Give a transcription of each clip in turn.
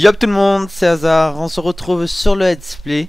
Yop tout le monde, c'est Hazard, on se retrouve sur le Let's Play,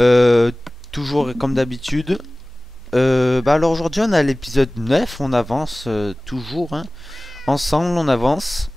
euh, toujours comme d'habitude. Euh, bah alors aujourd'hui on a l'épisode 9, on avance euh, toujours, hein. ensemble on avance.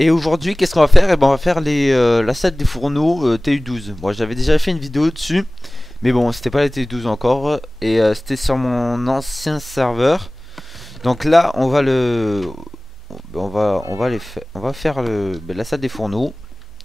Et aujourd'hui qu'est-ce qu'on va faire? Et ben on va faire les, euh, la salle des fourneaux euh, TU12. Moi j'avais déjà fait une vidéo dessus, mais bon c'était pas la TU12 encore, et c'était sur mon ancien serveur. Donc là on va le... On va, on va les faire, on va faire le, ben, la salle des fourneaux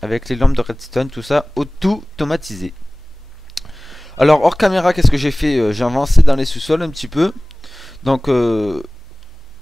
avec les lampes de redstone, tout ça, automatisé. Alors hors caméra, qu'est-ce que j'ai fait Euh, J'ai avancé dans les sous-sols un petit peu. Donc euh,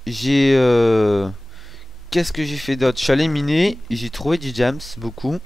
j'ai euh, qu'est-ce que j'ai fait d'autre? Je suis allé miner, j'ai trouvé du jams beaucoup,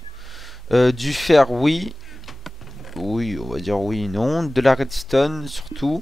Euh, du fer, oui, oui, on va dire oui, non, de la redstone surtout.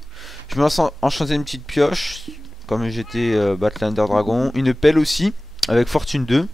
Je me lance en- enchanter une petite pioche, comme j'étais battre l'Ender Dragon, une pelle aussi avec fortune 2.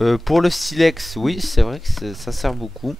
Euh, pour le silex, oui, c'est vrai que ça sert beaucoup.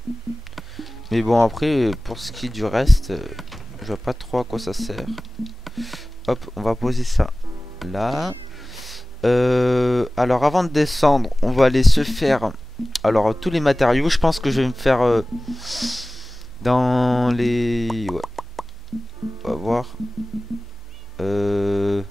Mais bon, après, pour ce qui est du reste, euh, je vois pas trop à quoi ça sert. Hop, on va poser ça là. Euh, alors, avant de descendre, on va aller se faire... Alors, tous les matériaux, je pense que je vais me faire... dans les... Ouais. On va voir. Euh...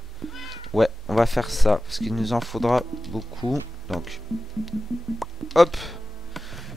Ouais, on va faire ça, parce qu'il nous en faudra beaucoup. Donc, hop.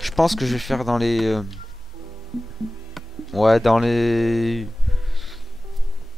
Je pense que je vais faire dans les... euh, Ouais, dans les...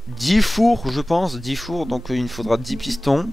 10 fours, je pense, 10 fours, donc euh, il nous faudra 10 pistons.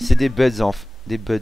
C'est des buds, en des buds,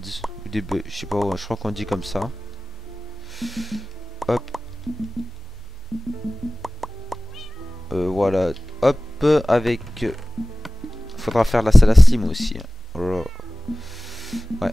des je sais pas, je crois qu'on dit comme ça. Hop. Euh, voilà, hop, avec... euh, Faudra faire la salle aussi. hein. Oh. Ouais.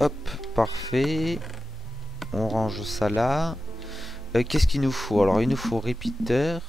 Hop, parfait. On range ça là. Euh, Qu'est-ce qu'il nous faut? Alors, il nous faut repeater.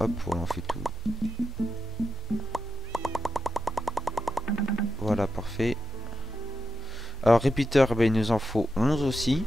Hop, voilà, on fait tout. Voilà, parfait. Alors, repeater, ben, il nous en faut 11 aussi.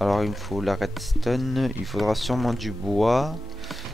Alors, il me faut la redstone. Il faudra sûrement du bois.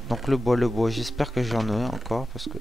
Donc, le bois, le bois, j'espère que j'en ai encore parce que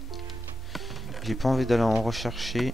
j'ai pas envie d'aller en rechercher.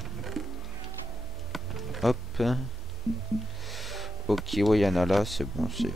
Hop. Ok, ouais, il y en a là, c'est bon, c'est.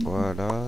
Voilà.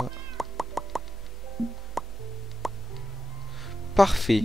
Parfait.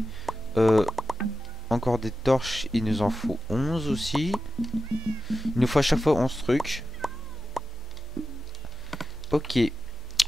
Euh, encore des torches, il nous en faut 11 aussi. Il nous faut à chaque fois 11 trucs. Ok.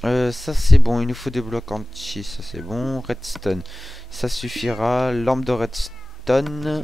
Euh, ça c'est bon, il nous faut des blocs entiers, ça c'est bon. Redstone, ça suffira. Lampe de redstone.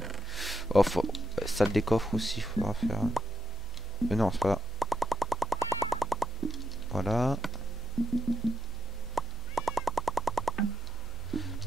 Oh, faut... euh, salle des coffres aussi, faudra faire. Mais non, c'est pas là. Voilà.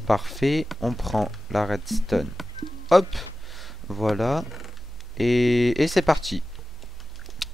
Parfait, on prend la redstone. Hop, voilà. Et c'est parti.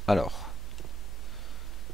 Alors.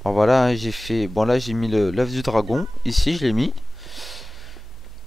Alors voilà, hein, j'ai fait... Bon là j'ai mis l'œuf du dragon. Ici je l'ai mis.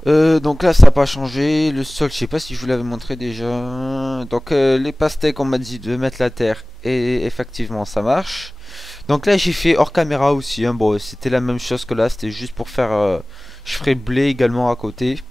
Euh, donc là ça n'a pas changé. Le sol, je sais pas si je vous l'avais montré déjà. Donc euh, les pastèques on m'a dit de mettre la terre. Et effectivement ça marche. Donc là j'ai fait hors caméra aussi. hein. Bon c'était la même chose que là. C'était juste pour faire... euh, je ferai blé également à côté.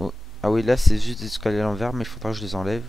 Oh. Ah oui là c'est juste des escaliers à l'envers. Mais il faudra que je les enlève.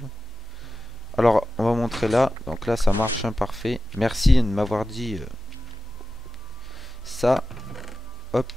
Alors, on va montrer là. Donc là, ça marche, hein, parfait. Merci de m'avoir dit euh, ça. Hop.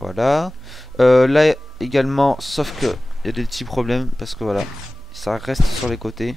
Voilà. Euh, là également, sauf que il y a des petits problèmes parce que voilà, ça reste sur les côtés.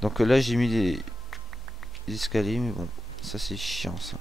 Donc euh, là, j'ai mis des, des escaliers, mais bon, ça c'est chiant ça.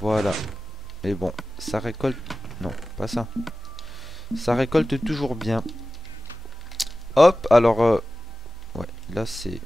Voilà. Mais bon, ça récolte. Non, pas ça. Ça récolte toujours bien. Hop, alors... euh, ouais, là c'est...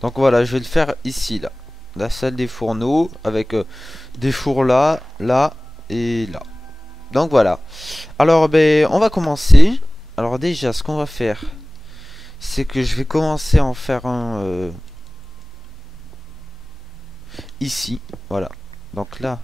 Donc voilà, je vais le faire ici, là. La salle des fourneaux, avec euh, des fours là, là et là. Donc voilà. Alors, ben, on va commencer. Alors déjà, ce qu'on va faire, c'est que je vais commencer en faire un... euh, ici, voilà. Donc là,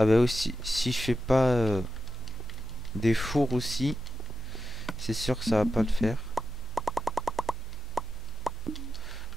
ah bah aussi, si je fais pas euh, des fours aussi, c'est sûr que ça va pas le faire.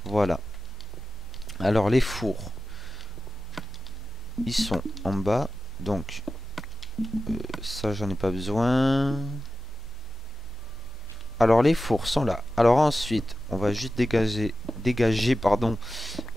Voilà. Alors les fours. Ils sont en bas. Donc euh, ça j'en ai pas besoin. Alors les fours sont là. Alors ensuite, on va juste dégager, dégager pardon,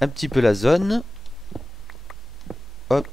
un petit peu la zone. Hop.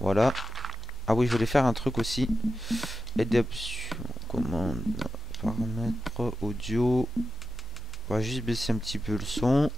Voilà. Ah oui, je voulais faire un truc aussi. Adaptation, commande, paramètres, audio. On va juste baisser un petit peu le son.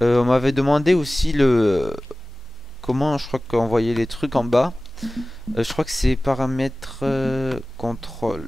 Euh, on m'avait demandé aussi le... Comment, je crois qu'on voyait les trucs en bas. Euh, je crois que c'est paramètres euh, contrôle.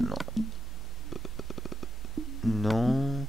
Non. non.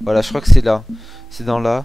Voilà, je crois que c'est là. C'est dans là.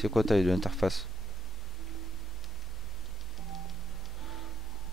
C'est quoi taille de l'interface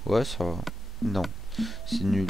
Ouais, ça va. Non. C'est nul.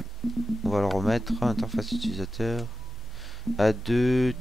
On va le remettre. Interface utilisateur. À 2.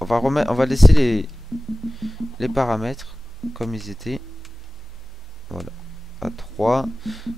on va remettre. On va laisser les les paramètres comme ils étaient. Voilà. À 3.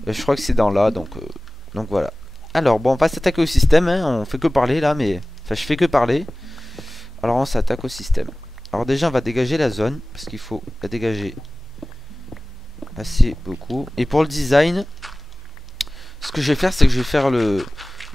Euh, je crois que c'est dans là, donc, euh, donc voilà. Alors, bon, on va s'attaquer au système. Hein. On fait que parler là, mais... Enfin, je fais que parler. Alors, on s'attaque au système. Alors déjà, on va dégager la zone, parce qu'il faut la dégager assez beaucoup. Et pour le design, ce que je vais faire, c'est que je vais faire le,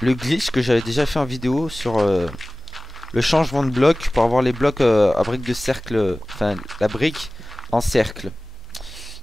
le glitch que j'avais déjà fait en vidéo sur... Euh, le changement de bloc pour avoir les blocs euh, à briques de cercle, enfin la brique en cercle.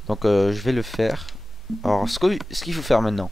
Donc euh, je vais le faire. Alors ce qu'il faut faire maintenant,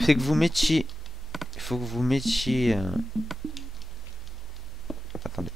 c'est que vous mettiez, il faut que vous mettiez, attendez,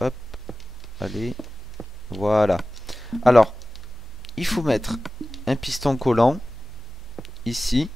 hop, allez, voilà. Alors, il faut mettre un piston collant ici,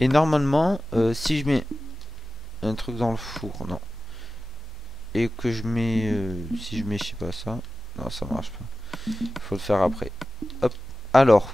et normalement, si je mets un truc dans le four, non. Et que je mets, euh, si je mets, je sais pas ça, non ça marche pas. Il faut le faire après. Hop. Alors,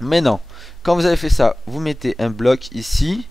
maintenant, quand vous avez fait ça, vous mettez un bloc ici.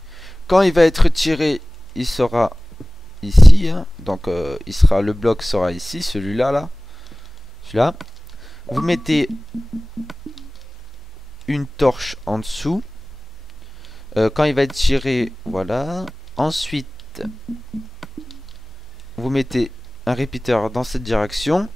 Quand il va être tiré, il sera ici. Hein. Donc, euh, il sera, le bloc sera ici, celui-là, là. Celui-là. Vous mettez une torche en dessous. Euh, quand il va être tiré, voilà. Ensuite, vous mettez un répéteur dans cette direction.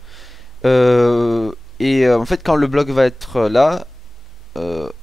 Euh, et euh, en fait, quand le bloc va être là,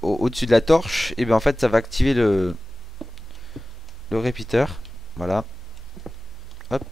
au-dessus de la torche, et bien en fait, ça va activer le, le répéteur. Voilà. Hop.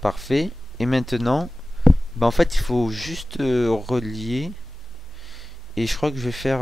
Parfait. Et maintenant, ben en fait, il faut juste relier. Et je crois que je vais faire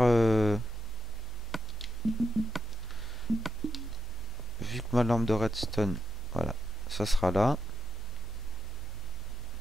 vu que ma lampe de redstone, voilà, ça sera là.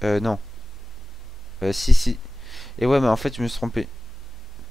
Euh, non. Euh, si, si. Et ouais, mais en fait, je me suis trompé.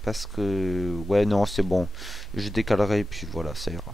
Parce que... Ouais, non, c'est bon. Je décalerai, puis voilà, ça ira.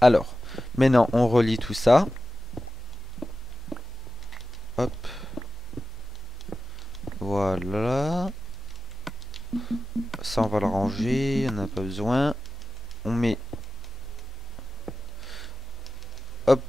Alors, maintenant, on relie tout ça. Hop. Voilà. Ça, on va le ranger. On n'a pas besoin. On met hop,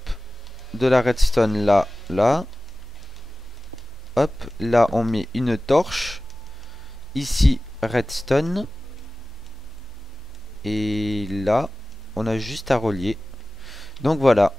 de la redstone là, là. Hop, là on met une torche. Ici, redstone. Et là, on a juste à relier. Donc voilà.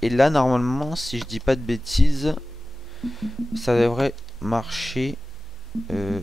Et là, normalement, si je dis pas de bêtises, ça devrait marcher. Euh.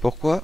Pourquoi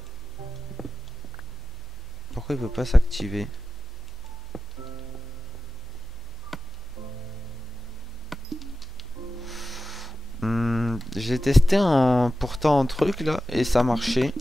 Pourquoi il veut pas s'activer? Hmm, j'ai testé en pourtant un truc là et ça marchait.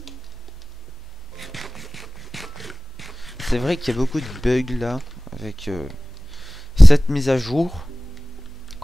C'est vrai qu'il y a beaucoup de bugs là avec euh, cette mise à jour.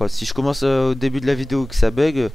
Si je commence euh, au début de la vidéo que ça bug,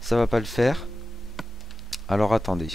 ça va pas le faire. Alors attendez.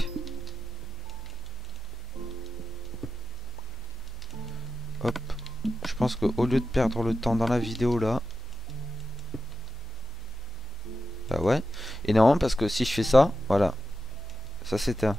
Hop. Je pense qu'au lieu de perdre le temps dans la vidéo là, bah ouais. Et non, parce que si je fais ça, voilà. Ça s'éteint.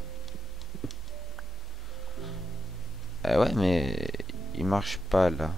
Ah ouais, mais il marche pas là.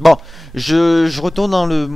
Bon, je, retourne dans le...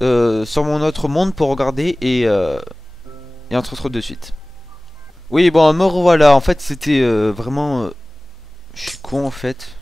euh, sur mon autre monde pour regarder et, euh, et on se de suite. Oui, bon, me revoilà. En fait, c'était euh, vraiment... euh, je suis con, en fait.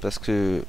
Parce que...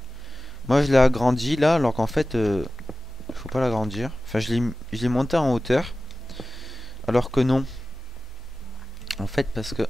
Moi, je l'ai agrandi, là, alors qu'en fait... faut pas l'agrandir. Enfin, je l'ai je l'ai monté en hauteur. Alors que non. En fait, parce que...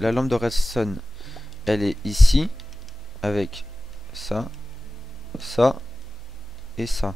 La lampe de redstone, elle est ici. Avec ça. Ça. Et ça.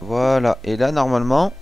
Voilà. Et là, normalement...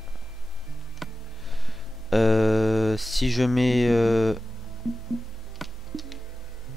Euh, si je mets... euh,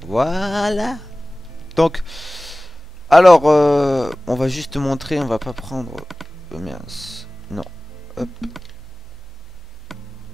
Voilà. Donc... Alors, euh, on va juste montrer, on va pas prendre... Non.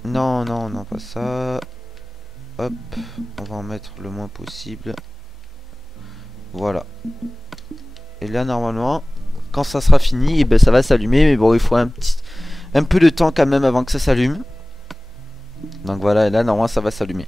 Non, non, non, pas ça. Hop. On va en mettre le moins possible. Voilà. Et là, normalement, quand ça sera fini, et ben, ça va s'allumer. Mais bon, il faut un peu de temps quand même avant que ça s'allume. Donc voilà, et là, normalement, ça va s'allumer.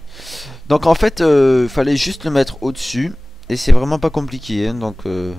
Donc en fait, il fallait juste le mettre au-dessus. Et c'est vraiment pas compliqué, hein, donc... euh,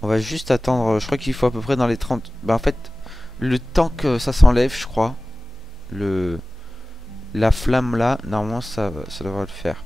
on va juste attendre, je crois qu'il faut à peu près dans les 30... Bah en fait, le temps que ça s'enlève, je crois. Le... La flamme là, normalement ça, ça devrait le faire.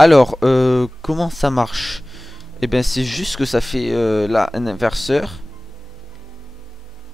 Alors, euh, comment ça marche? Eh bien c'est juste que ça fait euh, là un inverseur.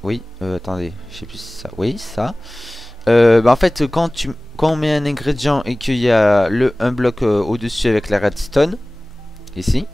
Oui, euh, attendez, je sais plus si ça. Oui, ça. Bah en fait, quand, tu, quand on met un ingrédient et qu'il y a le, un bloc au-dessus avec la redstone, ici,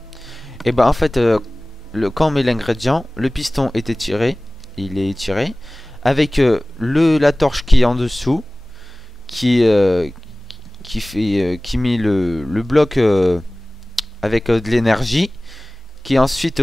et bah en fait, le, quand on met l'ingrédient, le piston est étiré, il est étiré, avec le, la torche qui est en dessous, qui, qui, fait, euh, qui met le, bloc euh, avec euh, de l'énergie, qui est ensuite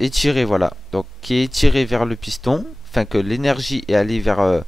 étiré, voilà, donc qui est étiré vers le piston, enfin que l'énergie est allée vers...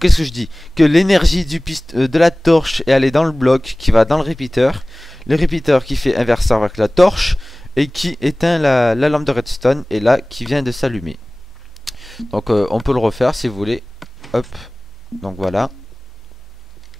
Qu'est-ce que je dis? Que l'énergie du pist euh, de la torche est allée dans le bloc qui va dans le répéteur. Le répéteur qui fait inverseur avec la torche et qui éteint la, la lampe de redstone et là qui vient de s'allumer. Donc on peut le refaire si vous voulez. Hop. Donc voilà.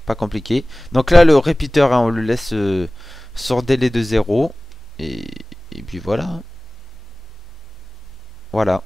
Pas compliqué. Donc là le répéteur hein, on le laisse euh, sur délai de 0. Et, et puis voilà. Voilà.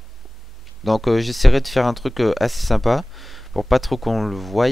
Donc euh, j'essaierai de faire un truc euh, assez sympa pour pas trop qu'on le voie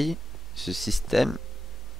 ce système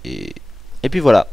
et et puis voilà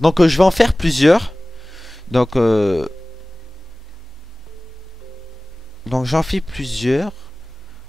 donc euh, je vais en faire plusieurs donc donc j'en fais plusieurs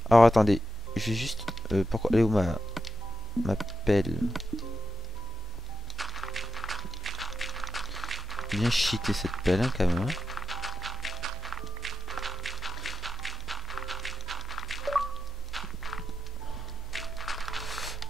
alors attendez je vais juste pourquoi est où ma ma bien cheaté cette pelle hein, quand même hein.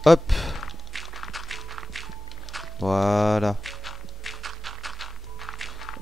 Hop. Voilà.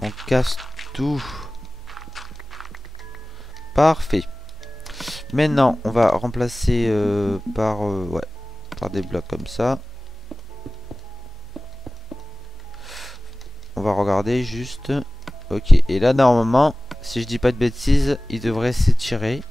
On casse tout. Parfait. Maintenant, on va remplacer euh, par, euh, ouais, par des blocs comme ça. On va regarder juste. Ok. Et là, normalement, si je dis pas de bêtises, il devrait s'étirer.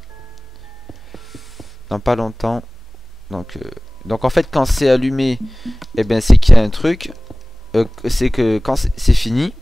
Dans pas longtemps. Donc, euh, donc en fait, quand c'est allumé, eh ben c'est qu'il y a un truc. Euh, c'est que quand c'est fini,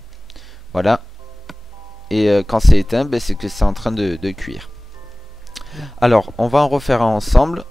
voilà. Et euh, quand c'est éteint, ben, c'est que c'est en train de, de cuire. Alors, on va en refaire un ensemble,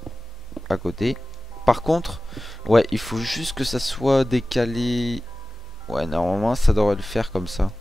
à côté. Par contre, ouais, il faut juste que ça soit décalé. Ouais, normalement, ça devrait le faire comme ça.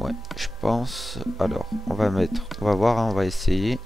Ouais, je pense. Alors, on va mettre, on va voir, hein, on va essayer.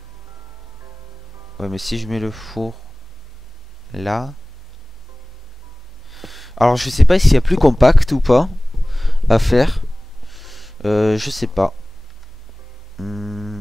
Ouais, mais si je mets le four là. Alors je sais pas s'il y a plus compact ou pas à faire. Euh, je sais pas. Hmm.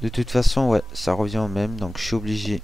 De toute façon, ouais, ça revient au même. Donc je suis obligé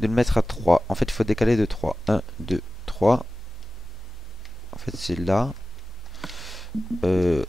de le mettre à 3. En fait, il faut décaler de 3. 1, 2, 3. En fait, c'est là. Euh,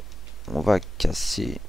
on va casser.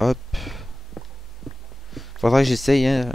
Hop. Faudra que j'essaye hein,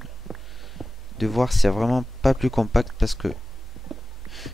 de voir s'il y a vraiment pas plus compact parce que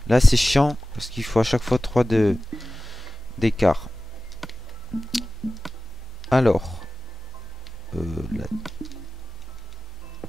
là c'est chiant parce qu'il faut à chaque fois 3 de d'écart. Alors, euh.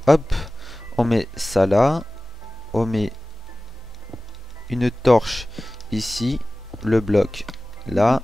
Hop, on met ça là, on met une torche ici, le bloc là.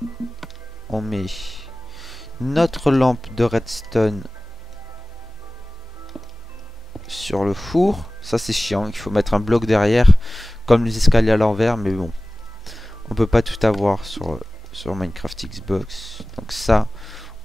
On met notre lampe de redstone sur le four. Ça c'est chiant, il faut mettre un bloc derrière, comme les escaliers à l'envers, mais bon. On peut pas tout avoir sur, Minecraft Xbox. Donc ça,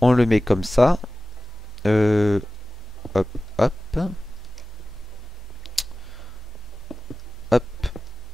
on le met comme ça. Euh, hop. Hop,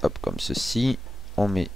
hop, comme ceci. On met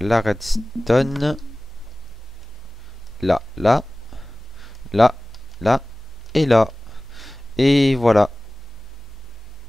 la redstone. Là, là. Là, là. Et là. Et voilà.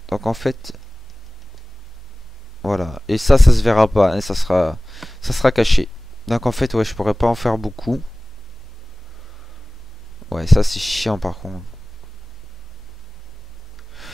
Donc en fait... Voilà. Et ça, ça se verra pas. Hein, ça sera ça sera caché. Donc en fait, ouais, je pourrais pas en faire beaucoup. Ouais, ça c'est chiant par contre.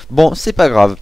Bon, c'est pas grave.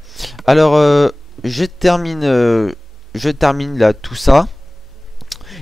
Alors, euh, je termine, euh, je termine là tout ça.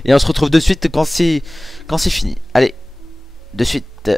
Et on se retrouve de suite quand c'est quand c'est fini. Allez, de suite.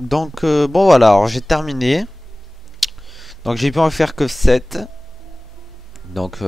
Donc, euh, bon voilà, alors j'ai terminé. Donc j'ai pu en faire que 7. Donc,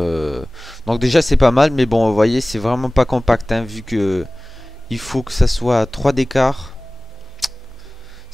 donc déjà c'est pas mal, mais bon, vous voyez, c'est vraiment pas compact, hein, vu que il faut que ça soit 3 d'écart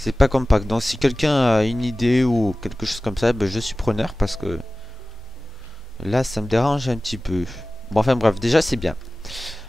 c'est pas compact. Donc si quelqu'un a une idée ou quelque chose comme ça, ben, je suis preneur parce que là ça me dérange un petit peu. Bon enfin bref, déjà c'est bien.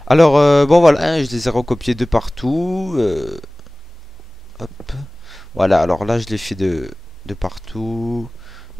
Alors euh, bon voilà, hein, je les ai recopiés de partout. Euh, hop. Voilà, alors là je l'ai fait de, de partout.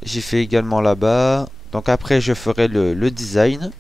J'ai fait également là-bas. Donc après je ferai le, design.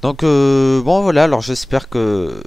Donc euh, bon voilà, alors j'espère que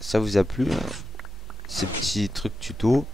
ça vous a plu ces petits trucs tuto.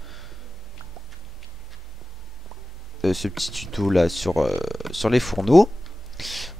Euh, ce petit tuto là sur, euh, sur les fourneaux.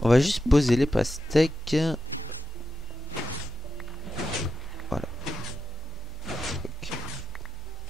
On va juste poser les pastèques. Voilà.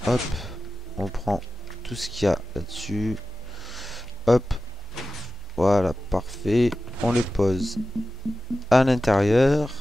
Hop. On prend tout ce qu'il y a là-dessus. Hop. Voilà, parfait. On les pose à l'intérieur.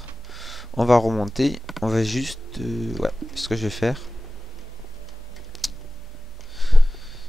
On va remonter. On va juste... Euh, ce que je vais faire.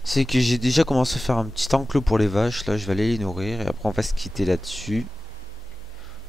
C'est que j'ai déjà commencé à faire un petit enclos pour les vaches. Là, je vais aller les nourrir et après on va se quitter là-dessus.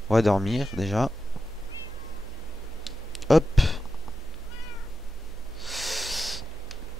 On va dormir déjà. Hop.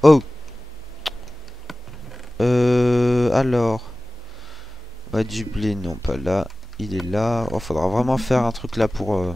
Oh. Euh, alors. Bah, du blé, non, pas là. Il est là. Oh, faudra vraiment faire un truc là pour... Euh,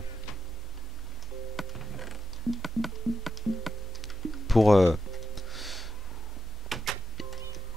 pour... Euh,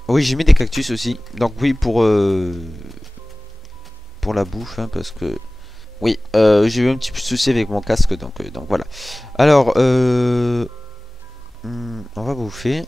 oui, j'ai mis des cactus aussi. Donc oui, pour euh, pour la bouffe, hein, parce que oui, euh, j'ai eu un petit peu de souci avec mon casque, donc euh, donc voilà. Alors, hmm, on va bouffer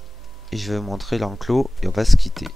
et je vais montrer l'enclos et on va se quitter.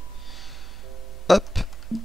Hop,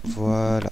voilà.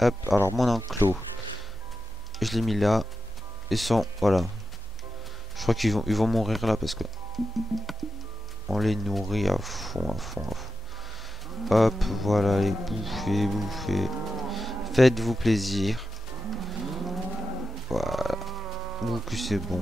Hop, alors mon enclos, je l'ai mis là. Ils sont, voilà. Je crois qu'ils vont, ils vont mourir là parce que on les nourrit à fond, à fond, à fond. Hop, voilà, les bouffer, bouffer. Faites-vous plaisir. Voilà. Ou que c'est bon.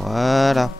Voilà.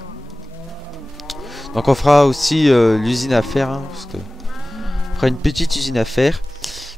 Donc on fera aussi euh, l'usine à faire. Hein, on fera une petite usine à faire.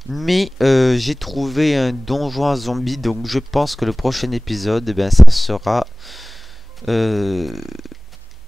Mais euh, j'ai trouvé un donjon à zombies. Donc je pense que le prochain épisode, eh ben, ça sera... Euh,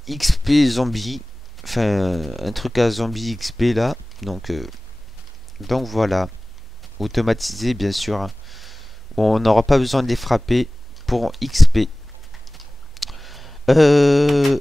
XP zombie. Enfin, un truc à zombie XP là. Donc, euh, donc voilà. Automatisé, bien sûr. Hein. on n'aura pas besoin de les frapper pour XP. Euh,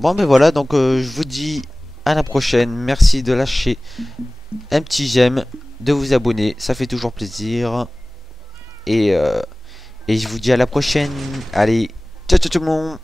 bon, mais voilà. Donc, euh, je vous dis à la prochaine. Merci de lâcher un petit j'aime, de vous abonner. Ça fait toujours plaisir. Et, et je vous dis à la prochaine. Allez, ciao, ciao tout le monde.